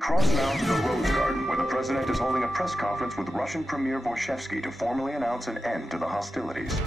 cross now to the Rose Garden, where the president is holding a press conference with Russian Premier Vorshevsky to formally announce an end to the hostilities.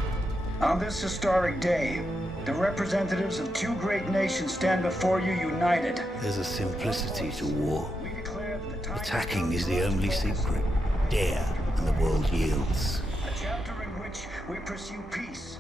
On this historic day, the representatives of two great nations stand before you united. There's a simplicity to war. We declare that the time Attacking is the only secret. Dare, and the world yields. a chapter in which we pursue peace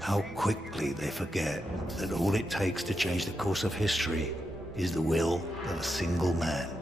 How quickly they forget that all it takes to change the course of history is the will of a single man.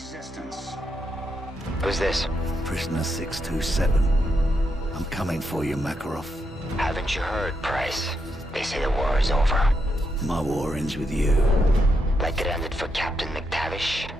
Our very existence. Who's this? Prisoner 627. I'm coming for you, Makarov. Haven't you heard, Price? They say the war is over. My war ends with you. Like it ended for Captain McTavish.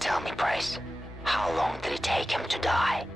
Tell me, Price, how long did it take him to die?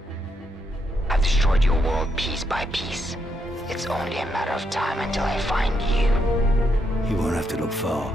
I've destroyed your world piece by piece. It's only a matter of time until I find you. You won't have to look far.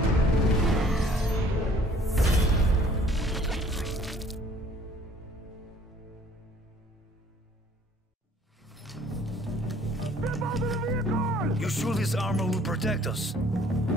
You sure this armor will protect us?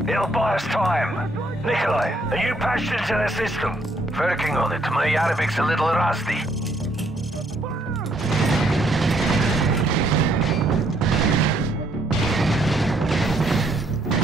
It'll buy us time. Nikolai, are you patched into the system? Working on it. My Arabic's a little rusty.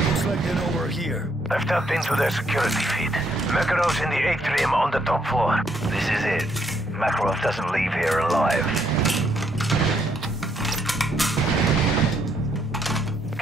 Looks like they know we're here. I've tapped into their security feed. Makarov's in the atrium on the top floor. This is it. Makarov doesn't leave here alive.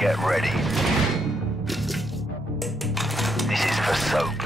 Get ready. This is for soap.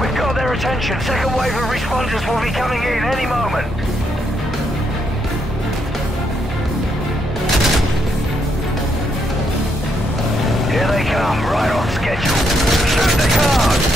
We've got their attention. Second wave of responders will be coming in any moment. Here they come, right on schedule. Shoot the cars!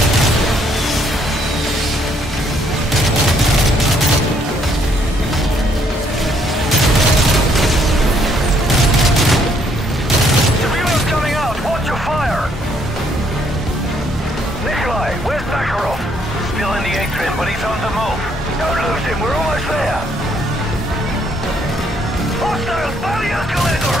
By the escalator!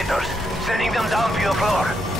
Elevators. Sending them down to your floor.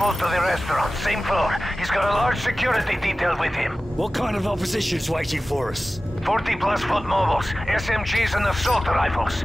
Moved to the restaurant, same floor. He's got a large security detail with him. What kind of opposition's waiting for us? 40 plus foot mobiles, SMGs and assault rifles.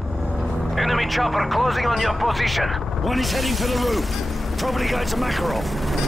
Enemy chopper closing on your position. One is heading for the roof. Probably going to Makarov.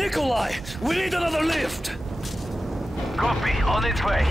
Nikolai, we need another lift. Copy, on its way.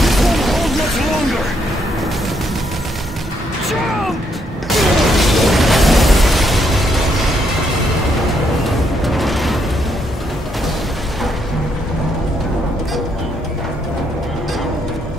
This won't hold much longer. Jump!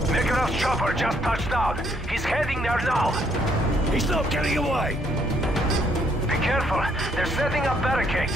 Makarov's chopper just touched down. He's heading there now. He's not getting away. Careful, they're setting up barricades.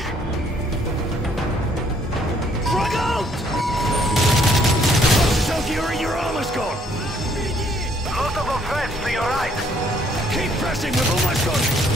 Frag out! Selkiuri, your armor's gone. Multiple threats to your right. Keep pressing, we've almost got it.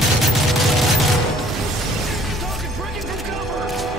We